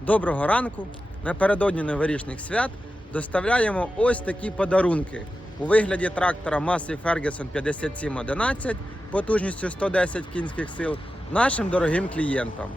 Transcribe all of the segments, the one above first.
Доброго ранку! Напередодні новорічних свят доставляємо ось такі подарунки у вигляді трактора Massey Ferguson 5711 потужністю 110 кінських сил нашим дорогим клієнтам.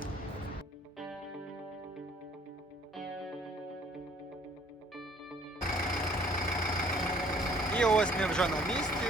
І ось ми вже на місці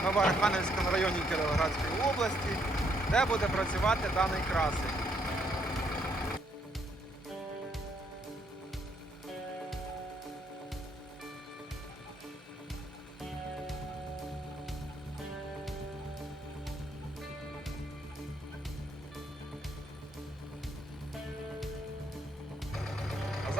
в Новоархангельському районі Кіровоградської області, де буде працювати даний красень.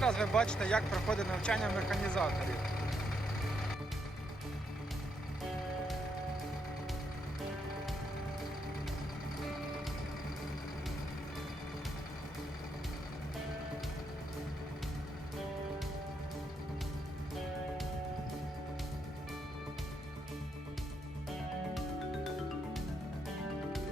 Зараз ви бачите, як проходить навчання механізаторів.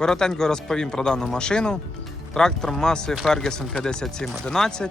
Коротенько розповім про дану машину. Трактор масою Ferguson 5711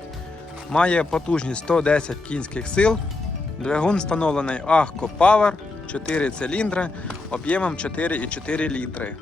має потужність 110 кінських сил. Двигун встановлений Ahco Power 4 циліндри об'ємом 4,4 літри.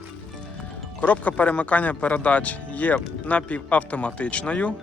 Коробка перемикання передач є напівавтоматичною.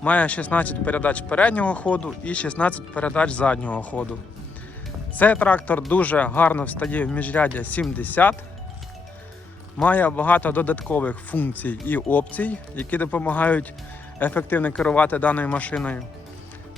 Має 16 передач переднього ходу і 16 передач заднього ходу. Цей трактор дуже гарно встає в міжряддя 70. Має багато додаткових функцій і опцій, які допомагають ефективно керувати даною машиною.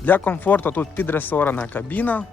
Для комфорту тут підресорена кабіна.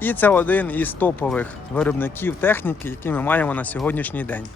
І це один із топових виробників техніки, які ми маємо на сьогоднішній день.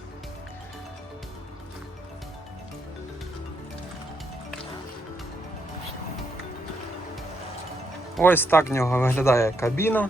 Ось так в нього виглядає кабіна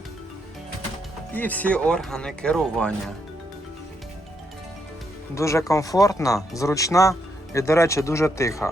і всі органи керування. Дуже комфортна, зручна і, до речі, дуже тиха.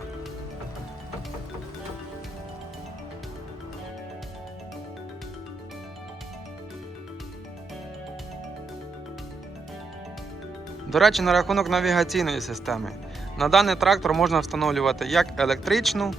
До речі, на рахунок навігаційної системи. На даний трактор можна встановлювати як електричну,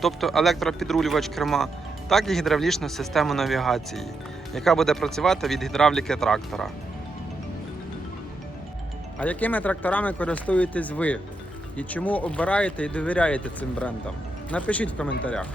тобто електропідрулювач керма, так і гідравлічну систему навігації, яка буде працювати від гідравліки трактора. А якими тракторами користуєтесь ви? І чому обираєте і довіряєте цим брендам? Напишіть в коментарях.